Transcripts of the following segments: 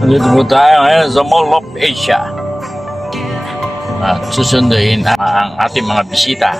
Dito po tayo ngayon sa Mall of Asia. At susunduin ang ating mga bisita.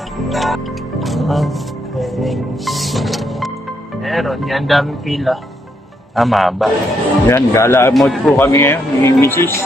Meron, yan daming pila. Tama ba? Yan, gala mode po kami ngayon, ni Mrs.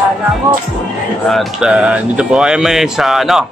At ah, dito po kami may sa ano,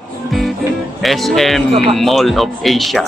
SM Mall of Asia.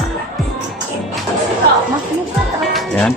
Yan.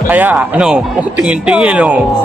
Kaya, ano, oh, tingin-tingin, oh.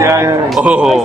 Oh,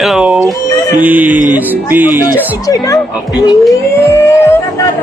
hello. Peace, peace. Okay.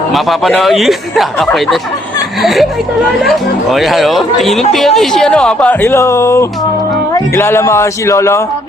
Mapapanood yun. okay na. Oh, yan, oh. Tingin-tingin din siya, no. Apa, hello. Kilala mo si Lolo?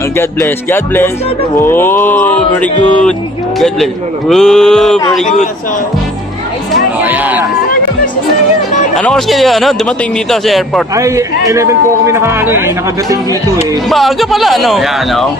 Oh, God bless. God bless. Oh, very good. God bless. Oh, very good. Oh, ayan. Ano oras kayo, ano, dumating dito sa airport? Ay, 11 po kami naka, ano, eh, nakadating dito eh. Maaga pala, ano? Ayan, oh.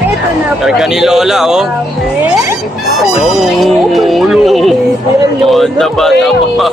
Karga ni Lola, oh. Oh, ulo. Oh, taba, taba.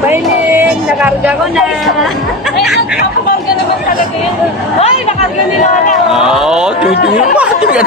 Pailing, nakarga ko na. Ay, nakakarga naman talaga yun. Ay, nakarga ni Lola. Oo, oh, tingin pa. Tingin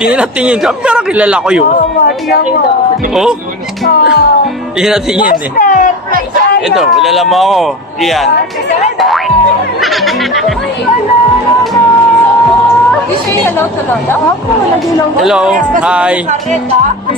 tingin na tingin. Pero kilala ko yun. Oo, tingnan mo. Oh, Oh. tingin na tingin eh. Ito, kilala mo ako. Niyo hello to Lola? Ako, nag-hello. Hello, hi.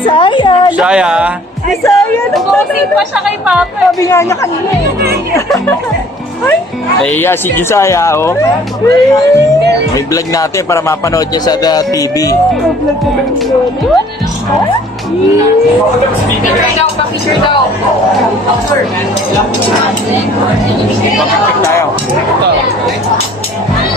Saya. Saya. Saya. Nag-posing pa siya kay Papa. Sabi nga niya kanina eh. Ay, Nahiya si Josiah, oh. May vlog natin para mapanood niya sa the TV. vlog ko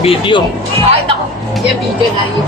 video. Ay, naku. Yung video na yun.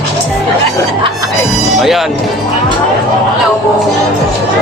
Ayan. Hello.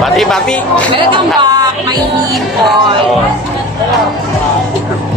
Pati, pati. Welcome back, my hipon. Oh.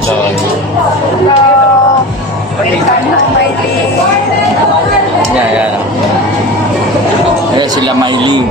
So, yan, yan. Ayan sila Mylene.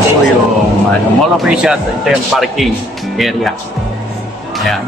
Ito yung ano, Mall of Asia. Ito yung parking area. Ayan.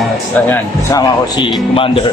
At ayan, kasama ko si Commander.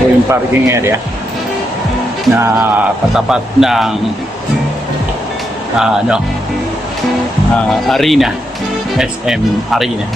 Ito yung parking area na katapat ng ah, ano uh, Arena, SM Arena.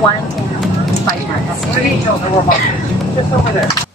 One five minutes. Just over there.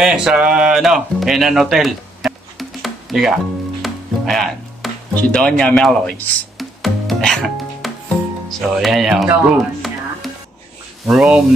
Kami sa ano, Enan Hotel. Liga. Ayan. Si Doña Meloys. so, ayan yung room. Room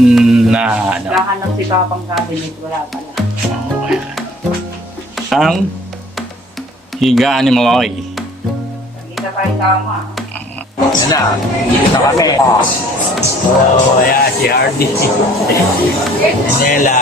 na ano. Kahanap si Papang cabinet, wala pala. Oh, ayan. Ang higaan ni Meloy. Hindi na tayo tama. Yan na, dito kami. So, ayan, si Hardy. Nela.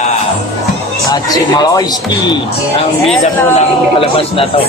At si Maloyski. Ang bida po ng palabas na to.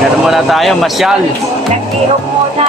Ganun muna tayo, masyal. Nagtiro muna.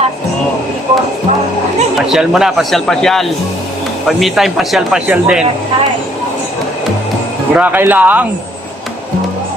Pasyal muna, pasyal-pasyal. Pag me time, pasyal-pasyal din. Burakay lang.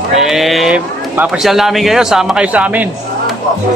Eh, papasyal namin kayo, sama kayo sa amin. Ano.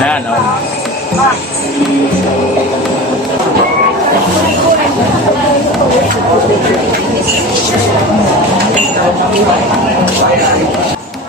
Ayan, oh.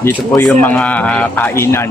Dito po yung mga kainan.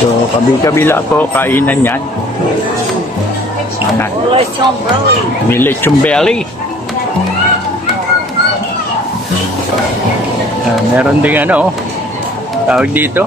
So, kabi-kabila po kainan yan. Ayan. May lechon belly. Ah, meron ding ano, oh. tawag dito.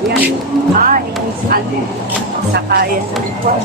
Yan. Ah, yung ano, sakayan ng kwan.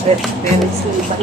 Pero, pero silver.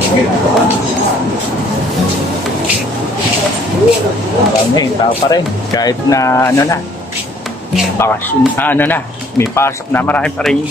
Sige, Marami, tao pa rin. Kahit na ano na, bakasyon, ano na, may pasok na marami pa rin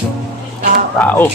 tao.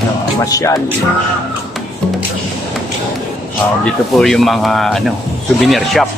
Uh, masyal. Ah, dito po yung mga ano, souvenir shop.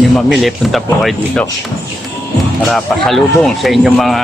Nyo mamili, punta po kayo dito. Para pasalubong sa inyong mga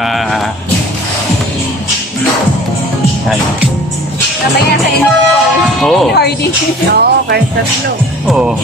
ano. Kamaya sa inyo. Oo. Hardy. Oo, kahit tatlo. Oo.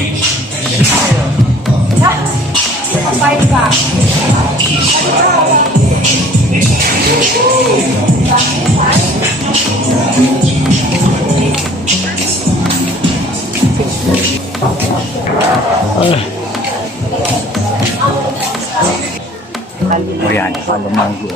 O yan, palong mango.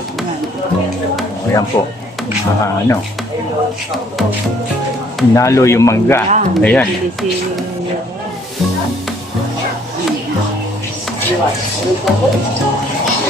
O yan po. Mga ano. Hinalo yung mangga. Ayan.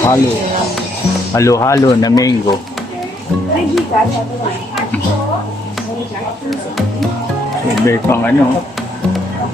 Halo. Halo-halo na mango. Iba pang ano.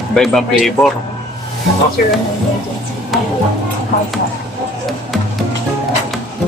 Iba ibang flavor.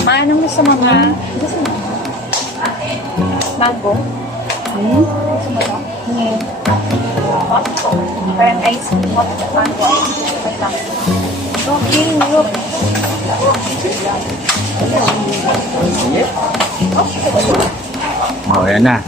Paano mo sa mga... Mango? Hmm? Hmm. Parang ice cream. Mango ice cream. Wait lang. Okay, look. O, yan na.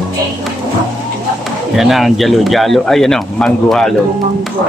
Yan na ang jalo-jalo. Ay, ano, mango halo. Manggo.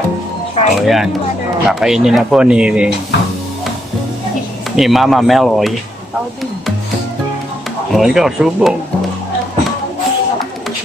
O, yan. Kakainin na po ni ni Mama Meloy. O, ikaw, subo.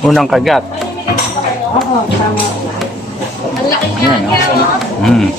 Unang kagat. Oo, tama. Yan, o. Mm.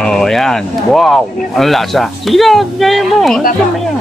Oh, yan. Wow! Ang lasa. Sige, gaya mo. Yan?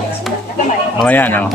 Oh, yan, oh.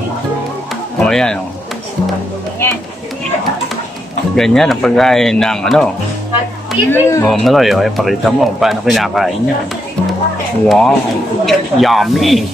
Oh, yan, oh. Ganyan ang pagkain ng ano. Oh, Meloy, oh. Ipakita mo kung paano kinakain niya. Wow! Yummy!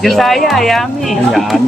Bisaya, yummy. Yan.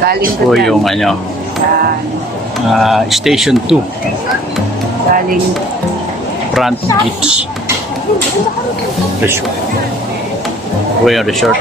Galing ko Po dyan. yung ano, Yan. ah, Station 2, Galing. Front Beach. Resort. Yung resort.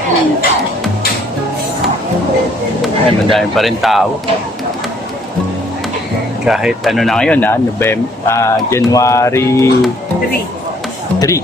Ayan, madami pa rin tao. Kahit ano na ngayon, ha, November, ah, January Three. 3.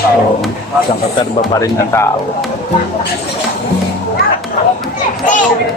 So, isang katarba pa rin ng tao.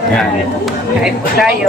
Yan. Kain po tayo.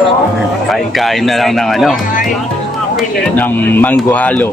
Kain-kain na lang ng ano, ng mango halo.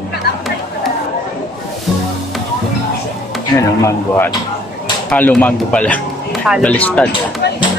Yan ang mango halo. Halo mango pala. Halo Balistad. Ooh.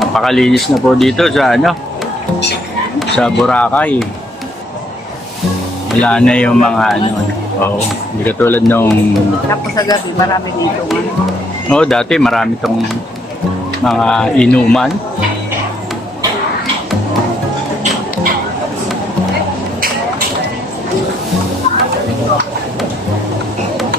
Napakalinis na po dito sa ano sa Boracay. Wala na yung mga ano. Oo, hindi katulad nung Tapos sa gabi, marami dito. Oh, dati marami tong mga inuman.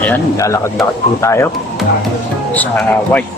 Ayan, lalakad-lakad po tayo sa white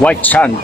white sand.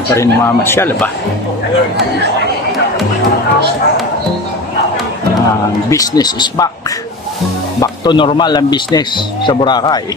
Pa rin mamasyal ba? Ah, business is back. Back to normal ang business sa Boracay.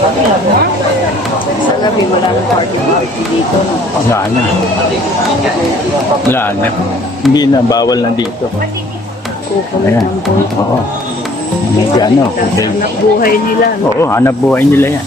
Sa gabi, wala nang party-party dito. No? Wala na. Wala na. Hindi na, bawal na dito. Ayan. Oo. Hindi ano. Hanap buhay nila. No? Oo, hanap buhay nila yan.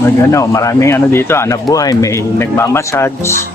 Mag ano, maraming ano dito, hanap buhay. May nagmamassage.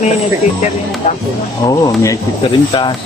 May nagtitirin tapo. Oo, may kitirintas.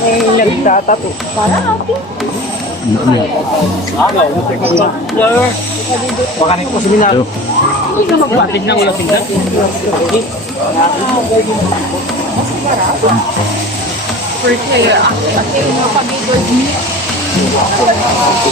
May nagtatato. Para Makanik po seminar. So, Batik na ulang tingnan.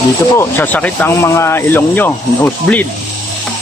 dito po, sasakit ang mga ilong nyo, nosebleed.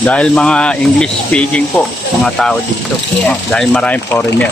Dahil mga English speaking po, mga tao dito. Oh, dahil maraming foreigner.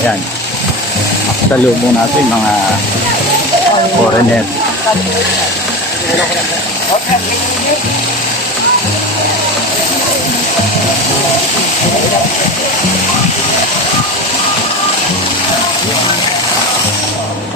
Ayan. Salubong natin mga foreigner.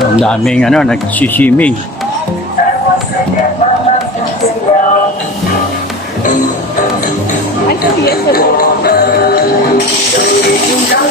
Ang daming ano, nagsiswimming. Dahil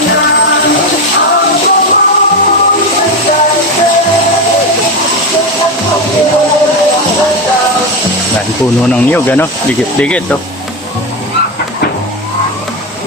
puno ng niyog, ano? Dikit-dikit, oh.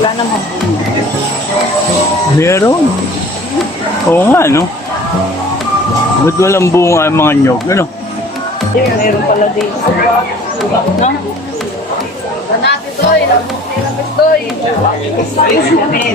wala naman bunga. Meron. Oo nga, no? Ba't walang bunga ang mga niyog, ano? Eh, meron pala dito. No?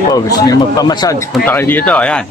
Oh, gusto niyo magpamassage, punta kayo dito, ayan.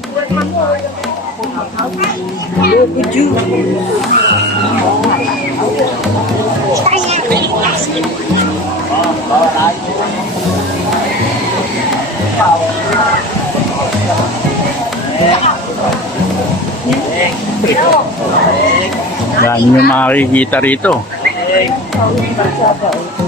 Dami nyo makikita rito.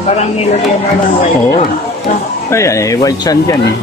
Parang nilagyan na lang. Oo. Ayan, eh, white sand yan eh.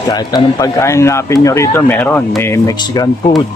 Kahit anong pagkain napin nyo rito, meron. May Mexican food.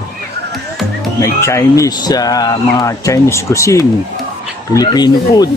May Chinese, ah, mga Chinese cuisine. Filipino food.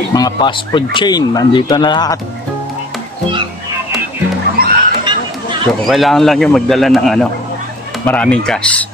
Mga fast food chain. Nandito na lahat. So, kailangan lang yung magdala ng ano, maraming cash.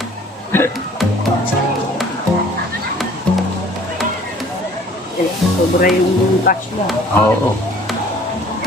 Eh, sobra yung cash mo. Oo.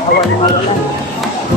Lang.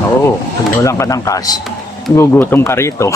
Oo, kung walang ka ng cash, gugutom ka rito.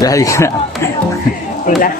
Dahil na, Wala.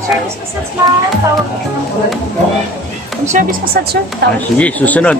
Service massage na tawag. Ang service massage sir, ah, tawag. sige, susunod.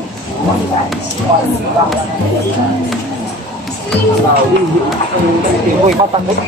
Uy, papanggol.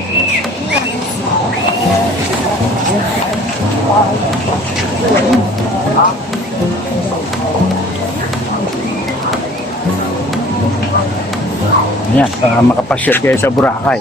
Ayan, para makapasyal kayo sa Boracay.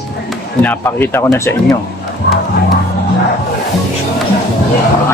Pinapakita ko na sa inyo.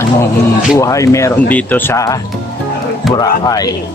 Anong buhay meron dito sa Boracay.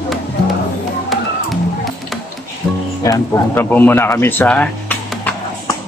Ayan, pupunta po muna kami sa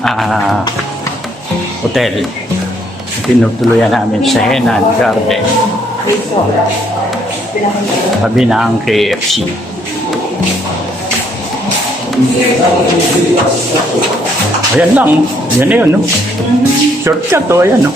ah, hotel. Tinutuluyan namin sa Henan Garden. Sabi na ang KFC. Ayan lang. Yan na yun, no? Shortcut, oh. Ayan, no?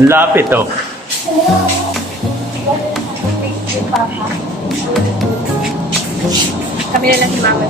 Ang lapit, oh. Kami na lang si Mama.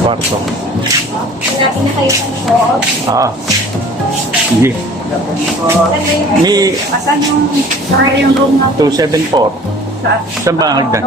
Kwarto. Natin na kayo sa Ah. Sige. May Asan yung, saan yung room na? 274. Saan ba ang hagdan?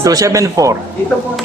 274. Dito po.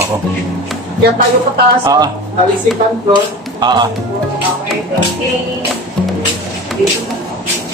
Oo. Kaya tayo pataas. Oo. Bali second floor. Oo.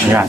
Ayan.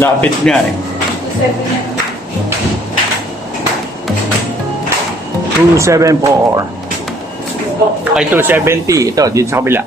Lapit nga eh. 274. Ay, 270. Ito, dito sa kabila.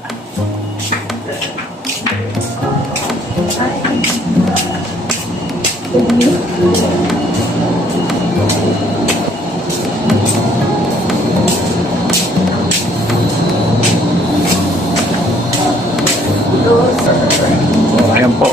Ayan po.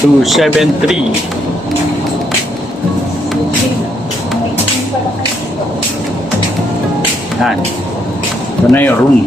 273. Yan. Ito na yung room.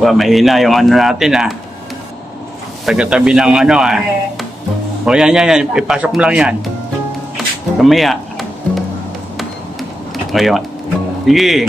Ba, mahina yung ano natin ah. Taga-tabi ng ano ah. O yan, yan, yan. Ipasok mo lang yan. Kamaya. O yun. Sige.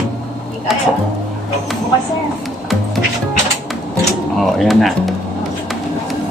O, yan na.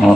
O.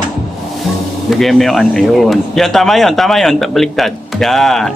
Lagay mo yung ano yun. Yan, tama yun. Tama yun. Ta- Baligtad. Yan.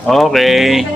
Okay.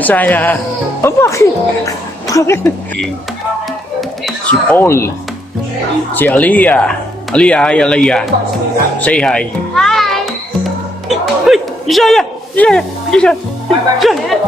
Yusaya! Oh, bakit? Bakit? Si Paul. Si Aliyah. Aliyah, hi Aliyah. Say hi. Hi! Uy! Yusaya! Yusaya! Yusaya!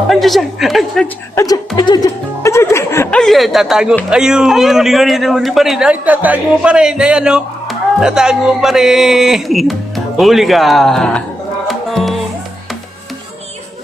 Andiyan siya! Andiyan! Andiyan! Andiyan! Andiyan! Ay, tatago. Ayun! Hindi ko rin. Huli pa rin. Ay, tatago pa rin. Ayan, o. Tatago pa rin. Huli ka.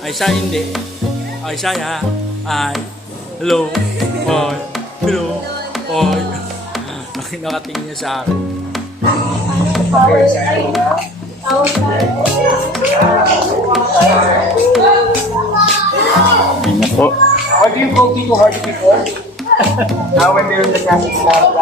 Ay, sa hindi. Ay, saya. Ay. Hello. Ay. Hello. Bakit nakatingin niya sa akin? Ayun na po. What do you go to hard before? Now when they're in the traffic stop,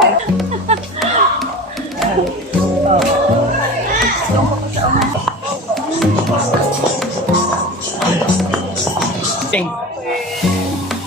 Ting.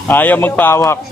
Ayaw magpahawak.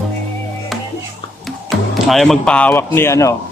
Ayaw magpahawak ni ano.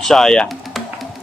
Saya.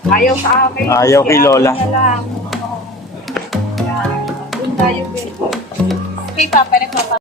Ayaw sa akin. Ayaw kay Lola. Kay Papa, nagpapa.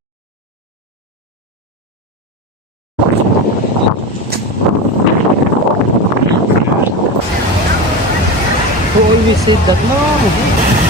who always said that, no.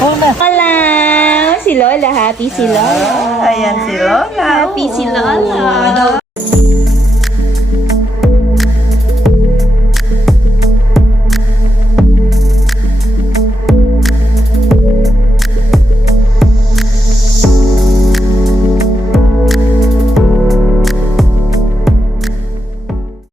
Hola! Si Lola, happy si Lola. Ayan si Lola. Happy si Lola.